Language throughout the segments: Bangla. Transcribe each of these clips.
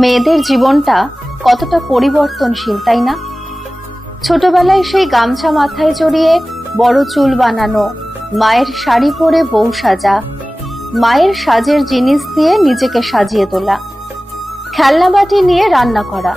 মেয়েদের জীবনটা কতটা পরিবর্তনশীল, তাই না? ছোটবেলায় সেই গামছা মাথায় জড়িয়ে বড় চুল বানানো, মায়ের শাড়ি পরে বউ সাজা, মায়ের সাজের জিনিস দিয়ে নিজেকে সাজিয়ে তোলা খেলনাবাটি নিয়ে রান্না করা,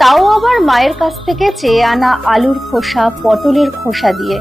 তাও আবার মায়ের কাছ থেকে চেয়ে আনা আলুর খোসা, পটলের খোসা দিয়ে।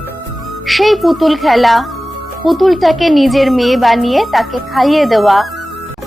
সেই পুতুল খেলা, পুতুলটাকে নিজের মেয়ে বানিয়ে তাকে খাইয়ে দেওয়া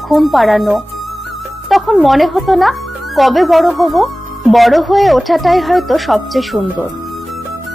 ঘুম পাড়ানো তখন মনে হতো না, কবে বড় হব। বড় হয়ে ওঠাটাই হয়তো সবচেয়ে সুন্দর।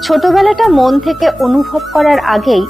ছোটবেলাটা মন থেকে অনুভব করার আগেই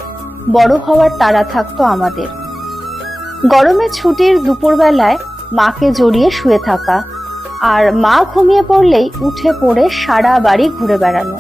বড় হওয়ার তাড়া থাকতো আমাদের। গরমে ছুটির দুপুরবেলায় মাকে জড়িয়ে শুয়ে থাকা আর মা ঘুমিয়ে পড়লেই উঠে পড়ে সারা বাড়ি ঘুরে বেড়ানো,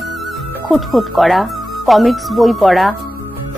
খুটখুট করা, কমিক্স বই পড়া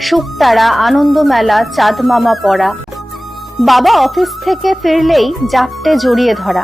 শুকতারা আনন্দ মেলা, চাঁদ মামা পড়া বাবা অফিস থেকে ফিরলেই জাপটে জড়িয়ে ধরা।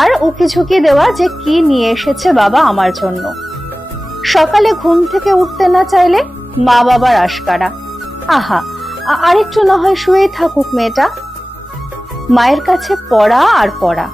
আর উকি ঝুঁকি দেওয়া যে কি নিয়ে এসেছে বাবা আমার জন্য। সকালে ঘুম থেকে উঠতে না চাইলে মা বাবার আশকারা। আহা আরেকটু না হয় শুয়েই থাকুক মেয়েটা। মায়ের কাছে পড়া আর পড়া,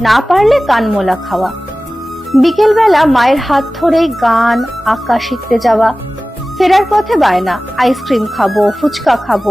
না পারলে কানমোলা খাওয়া। বিকেলবেলা মায়ের হাত ধরেই গান, আঁকা শিখতে যাওয়া। ফেরার পথে বায়না, আইসক্রিম খাব, ফুচকা খাব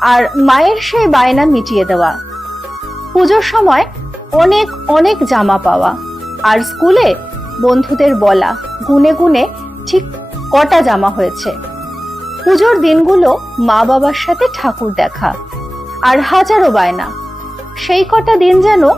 আর মায়ের সেই বায়না মিটিয়ে দেওয়া। পুজোর সময় অনেক অনেক জামা পাওয়া। আর স্কুলে বন্ধুদের বলা গুনে গুনে ঠিক কটা জামা হয়েছে। পুজোর দিনগুলো মা বাবার সাথে ঠাকুর দেখা আর হাজারো বায়না। সেই কটা দিন যেন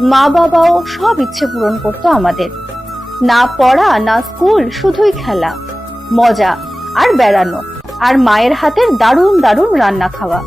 মা বাবাও সব ইচ্ছে পূরণ করতো আমাদের। না পড়া, না স্কুল, শুধুই খেলা, মজা আর বেড়ানো। আর মায়ের হাতের দারুণ দারুণ রান্না খাওয়া।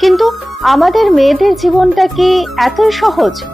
কিন্তু আমাদের মেয়েদের জীবনটা কি এতই সহজ?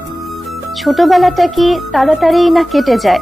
ছোটবেলাটা কি তাড়াতাড়ি না কেটে যায়?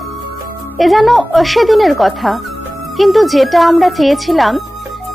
এ যেন সেদিনের কথা। কিন্তু যেটা আমরা চেয়েছিলাম,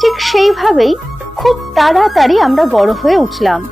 ঠিক সেইভাবেই খুব তাড়াতাড়ি আমরা বড় হয়ে উঠলাম।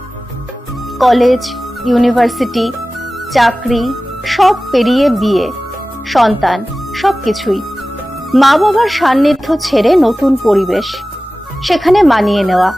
কলেজ, ইউনিভার্সিটি, চাকরি, সব পেরিয়ে বিয়ে, সন্তান সব কিছুই মা বাবার সান্নিধ্য ছেড়ে নতুন পরিবেশ সেখানে মানিয়ে নেওয়া।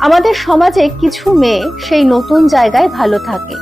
আমাদের সমাজে কিছু মেয়ে সেই নতুন জায়গায় ভালো থাকে।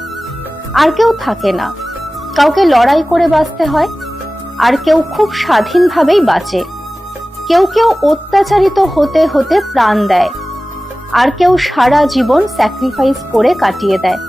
আর কেউ থাকে না। কাউকে লড়াই করে বাঁচতে হয়, আর কেউ খুব স্বাধীনভাবেই বাঁচে। কেউ কেউ অত্যাচারিত হতে হতে প্রাণ দেয়, আর কেউ সারা জীবন স্যাক্রিফাইস করে কাটিয়ে দেয়।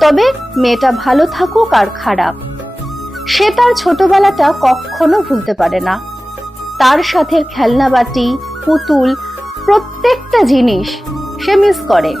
তবে মেয়েটা ভালো থাকুক আর খারাপ। সে তার ছোটবেলাটা কখনো ভুলতে পারে না। তার সাথে খেলনাবাটি পুতুল, প্রত্যেকটা জিনিস সে মিস করে।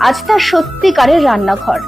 আজ তার সত্যিকারের রান্নাঘর।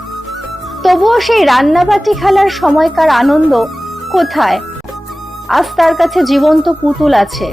তবুও সেই রান্নাবাটি খেলার সময়কার আনন্দ কোথায়? আজ তার কাছে জীবন্ত পুতুল আছে।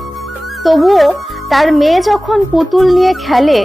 তবুও তার মেয়ে যখন পুতুল নিয়ে খেলে,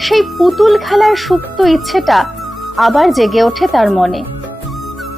সেই পুতুল খেলার সুপ্ত ইচ্ছেটা আবার জেগে ওঠে তার মনে।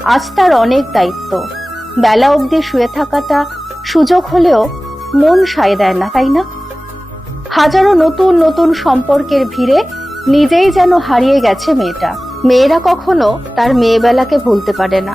আজ তার অনেক দায়িত্ব। বেলা অবধি শুয়ে থাকাটা সুযোগ হলেও মন সায় দেয় না, তাই না? হাজারো নতুন নতুন সম্পর্কের ভিড়ে নিজেই যেন হারিয়ে গেছে মেয়েটা। মেয়েরা কখনো তার মেয়েবেলাকে ভুলতে পারে না।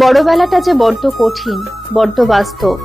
বড়বেলাটা যে বড্ড কঠিন, বড্ড বাস্তব।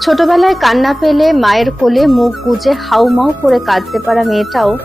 ছোটবেলায় কান্না পেলে মায়ের কোলে মুখ গুজে হাউমাউ করে কাঁদতে পারা মেয়েটাও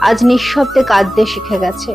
আজ নিঃশব্দে কাঁদতে শিখে গেছে।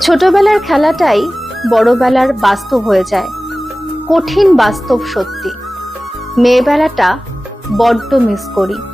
ছোটবেলার খেলাটাই বড়বেলার বাস্তব হয়ে যায়। কঠিন বাস্তব সত্যি। মেয়েবেলাটা বড্ড মিস করি।